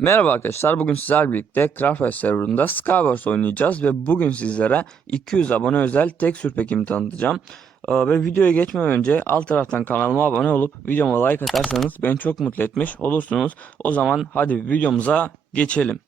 Merhaba arkadaşlar bugün sizlerle birlikte Craftware serverında Skywars oynayacağız ve bugün sizlere 200 abone özel tek sürpekimi tanıtacağım. Ee, ve videoya geçmeden önce alt taraftan kanalıma abone olup videoma like atarsanız beni çok mutlu etmiş olursunuz. O zaman hadi videomuza geçelim.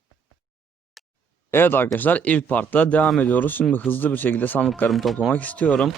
Evet arkadaşlar ilk partta devam ediyoruz. Şimdi hızlı bir şekilde sandıklarımı toplamak istiyorum.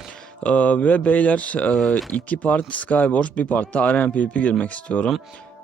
Ee, ve beyler e, iki part Skywars bir partta PvP girmek istiyorum.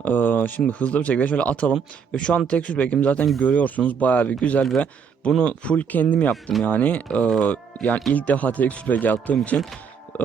Ee, şimdi hızlı bir şekilde şöyle atalım. Ve şu an tek sürpekimi zaten görüyorsunuz. Bayağı bir güzel ve bunu full kendim yaptım yani. Ee, yani ilk defa tek sürpek yaptığım için ee,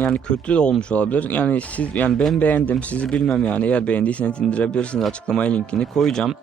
yani kötü de olmuş olabilir. Yani siz yani ben beğendim. Sizi bilmem yani. Eğer beğendiyseniz indirebilirsiniz. Açıklamaya linkini koyacağım.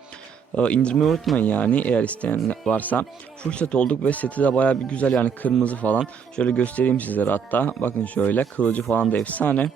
Ee, indirmeyi unutmayın yani eğer isteyen varsa. Full set olduk ve seti de bayağı bir güzel yani kırmızı falan. Şöyle göstereyim sizlere hatta. Bakın şöyle kılıcı falan da efsane.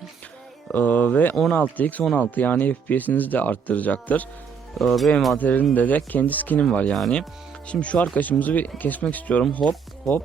Ee, ve 16x 16 yani FPS'inizi de arttıracaktır. Ee, ve envanterinde de kendi skinim var yani. Şimdi şu arkadaşımızı bir kesmek istiyorum. Hop hop.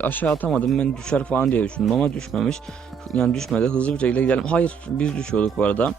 Aşağı atamadım ben düşer falan diye düşündüm ama düşmemiş. Yani düşmedi. Hızlı bir şekilde gidelim. Hayır biz düşüyorduk bu arada.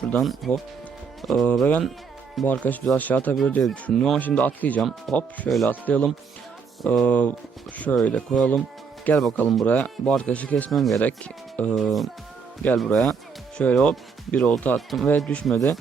Şuradan hop. Ee, ve ben bu arkadaş bizi aşağı atabilir diye düşündüm ama şimdi atlayacağım. Hop şöyle atlayalım. Ee, şöyle koyalım. Gel bakalım buraya. Bu arkadaşı kesmem gerek. Ee, gel buraya. Şöyle hop bir olta attım ve düşmedi.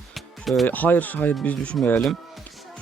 Şöyle hayır hayır biz düşmeyelim.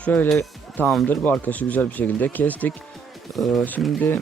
Şöyle tamamdır. Bu arkadaşı güzel bir şekilde kestik. Ee, şimdi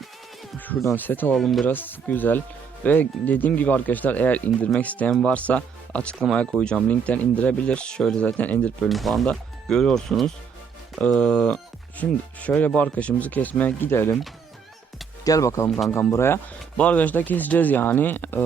şuradan set alalım biraz güzel. Ve dediğim gibi arkadaşlar eğer indirmek isteyen varsa açıklamaya koyacağım linkten indirebilir. Şöyle zaten Ender Pearl'ünü falan da görüyorsunuz. Ee, şimdi şöyle bu arkadaşımızı kesmeye gidelim. Gel bakalım kankam buraya. Bu arkadaşı da keseceğiz yani. Ee,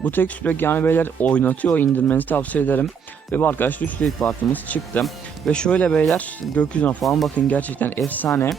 bu tek süpek yani beyler oynatıyor indirmenizi tavsiye ederim. Ve bu arkadaş düştü ilk partımız çıktı. Ve şöyle beyler gökyüzüne falan bakın gerçekten efsane.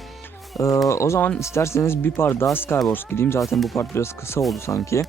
Ee, o zaman isterseniz bir part daha Skywars gideyim. Zaten bu part biraz kısa oldu sanki.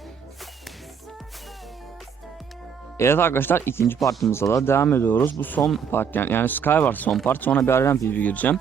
Evet arkadaşlar ikinci partımıza da devam ediyoruz. Bu son part yani, yani Skywars son part. Sonra bir Arena PvP gireceğim.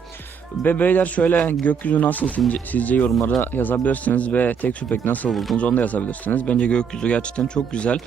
Ve beyler şöyle gökyüzü nasıl sizce, yorumlara yazabilirsiniz ve tek süpek nasıl buldunuz onu da yazabilirsiniz. Bence gökyüzü gerçekten çok güzel.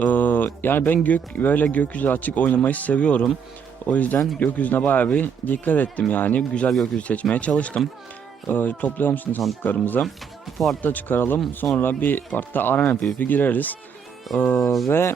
Ee, yani ben gök böyle gökyüzü açık oynamayı seviyorum. O yüzden gökyüzüne bayağı bir dikkat ettim yani. Güzel gökyüzü seçmeye çalıştım. Ee, toplayalım şimdi sandıklarımızı. Bir partta çıkaralım. Sonra bir partta arena gireriz. Ee, ve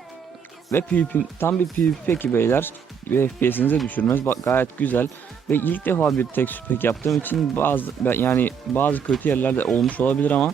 ve PvP, tam bir PvP peki beyler. Ve FPS'inize düşürmez. Bak gayet güzel. Ve ilk defa bir tek süpek yaptığım için bazı yani bazı kötü yerlerde olmuş olabilir ama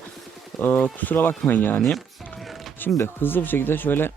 e, kusura bakmayın yani. Şimdi hızlı bir şekilde şöyle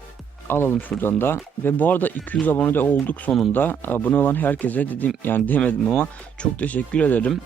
alalım şuradan da. Ve bu arada 200 abone de olduk sonunda. Abone olan herkese dedim yani demedim ama çok teşekkür ederim.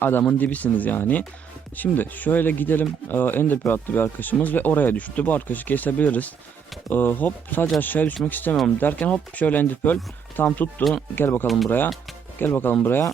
Adamın dibisiniz yani. Şimdi şöyle gidelim. Ee, Ender Pearl attı bir arkadaşımız ve oraya düştü. Bu arkadaşı kesebiliriz. Ee, hop sadece aşağıya düşmek istemiyorum derken hop şöyle Ender Pearl tam tuttu. Gel bakalım buraya. Gel bakalım buraya.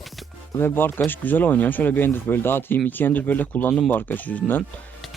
Ve bu arkadaş güzel oynuyor. Şöyle bir Ender Pearl daha atayım. İki Ender Pearl de kullandım bu arkadaş yüzünden.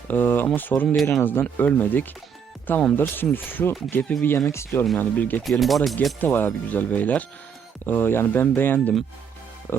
Ee, ama sorun değil en azından ölmedik. Tamamdır. Şimdi şu gap'i bir yemek istiyorum yani. Bir gap yiyelim. Bu arada gap de bayağı bir güzel beyler. Ee, yani ben beğendim. Ee,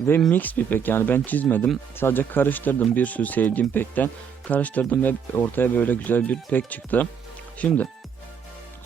ve mix bir pek yani ben çizmedim. Sadece karıştırdım bir sürü sevdiğim pekten. Karıştırdım ve ortaya böyle güzel bir pek çıktı. Şimdi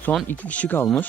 son iki kişi kalmış.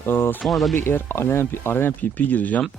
Ee, sonra da bir yer arena, arena gireceğim.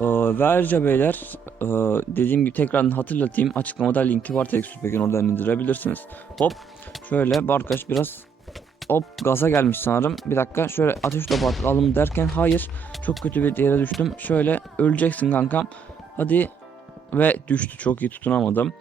Ee, ve ayrıca beyler e, dediğim gibi tekrar hatırlatayım. Açıklamada linki var tek süpekin oradan indirebilirsiniz. Hop şöyle bu arkadaş biraz hop gaza gelmiş sanırım. Bir dakika şöyle ateş topu atalım derken hayır çok kötü bir yere düştüm. Şöyle öleceksin kankam. Hadi ve düştü çok iyi tutunamadım.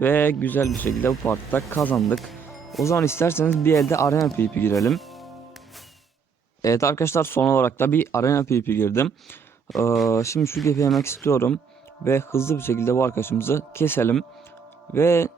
Ve güzel bir şekilde bu partta kazandık. O zaman isterseniz bir elde arena PvP girelim. Evet arkadaşlar son olarak da bir arena PvP girdim. Ee, şimdi şu gepi yemek istiyorum. Ve hızlı bir şekilde bu arkadaşımızı keselim. Ve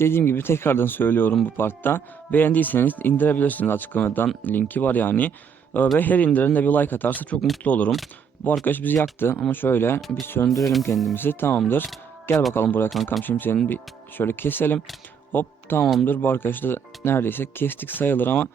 dediğim gibi tekrardan söylüyorum bu partta. Beğendiyseniz indirebilirsiniz açıklamadan linki var yani. Ee, ve her indiren de bir like atarsa çok mutlu olurum. Bu arkadaş bizi yaktı ama şöyle bir söndürelim kendimizi tamamdır. Gel bakalım buraya kankam şimdi senin bir şöyle keselim. Hop tamamdır bu arkadaşı da neredeyse kestik sayılır ama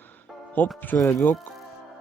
hop şöyle bir ok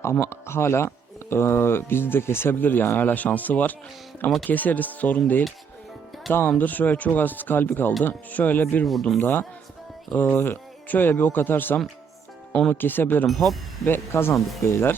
ama hala e, bizi de kesebilir yani hala şansı var. Ama keseriz sorun değil. Tamamdır şöyle çok az kalbi kaldı. Şöyle bir vurdum daha. E, şöyle bir ok atarsam onu kesebilirim hop ve kazandık beyler.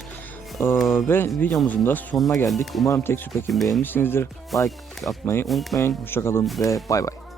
Ee, ve videomuzun da sonuna geldik. Umarım tek süpekin beğenmişsinizdir. Like atmayı unutmayın. Hoşçakalın ve bay bay.